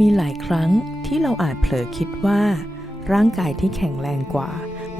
มีหลายครั้งที่เราอาจเผลอคิดว่า ร่างกายที่แข็งแรงกว่า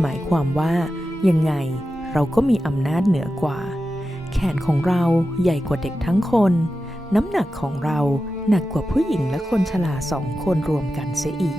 หมายความว่ายังไงเราก็มีอำนาจเหนือกว่า แขนของเราใหญ่กว่าเด็กทั้งคน น้ำหนักของเราหนักกว่าผู้หญิงและคนชราสองคนรวมกันเสียอีก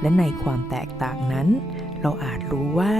และในความแตกต่างนั้น เราอาจรู้ว่า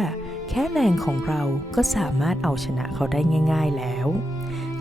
แค่แรงของเราก็สามารถเอาชนะเขาได้ง่าย ๆแล้ว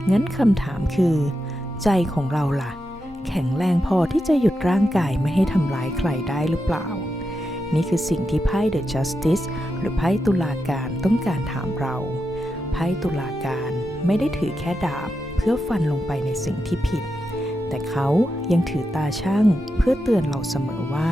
งั้นคำถามคือ ใจของเราล่ะ แข็งแรงพอที่จะหยุดร่างกายไม่ให้ทำร้ายใครได้หรือเปล่า นี่คือสิ่งที่ไพ่ The Justice หรือไพ่ตุลาการต้องการถามเรา ไพ่ตุลาการไม่ได้ถือแค่ดาบ เพื่อฟันลงไปในสิ่งที่ผิด แต่เขายังถือตาช่างเพื่อเตือนเราเสมอว่า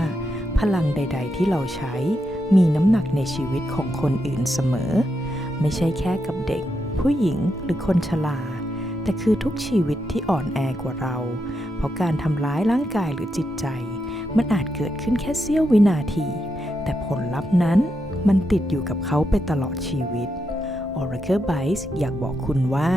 พลังใด ๆ ที่เราใช้มีน้ำหนักในชีวิตของคนอื่นเสมอ ไม่ใช่แค่กับเด็ก ผู้หญิงหรือคนชรา แต่คือทุกชีวิตที่อ่อนแอกว่าเรา เพราะการทำร้ายร่างกายหรือจิตใจ มันอาจเกิดขึ้นแค่เสี้ยววินาที แต่ผลลัพธ์นั้นมันติดอยู่กับเขาไปตลอดชีวิต Oracle b i t e อยากบอกคุณว่า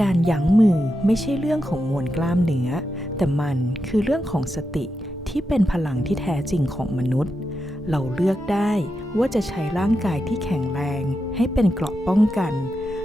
การยั้งมือไม่ใช่เรื่องของมวลกล้ามเนื้อ แต่มันคือเรื่องของสติที่เป็นพลังที่แท้จริงของมนุษย์ เราเลือกได้ว่าจะใช้ร่างกายที่แข็งแรง ให้เป็นเกราะป้องกัน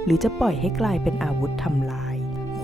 หรือจะปล่อยให้กลายเป็นอาวุธทำลาย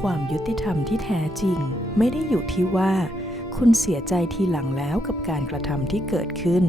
ความยุติธรรมที่แท้จริง ไม่ได้อยู่ที่ว่า คุณเสียใจทีหลังแล้วกับการกระทำที่เกิดขึ้น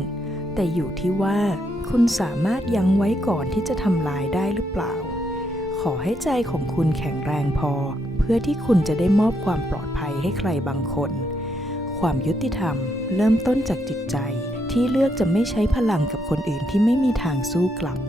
แต่อยู่ที่ว่า คุณสามารถยั้งไว้ก่อนที่จะทำลายได้หรือเปล่า ขอให้ใจของคุณแข็งแรงพอ เพื่อที่คุณจะได้มอบความปลอดภัยให้ใครบางคน ความยุติธรรม เริ่มต้นจากจิตใจที่เลือกจะไม่ใช้พลังกับคนอื่นที่ไม่มีทางสู้กลับ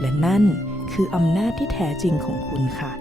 และนั่นคืออำนาจที่แท้จริงของคุณค่ะ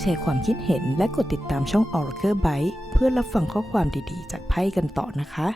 แชร์ความคิดเห็นและกดติดตามช่อง Oracle Byte เพื่อรับฟังข้อความดีๆ จากไพ่กันต่อนะคะ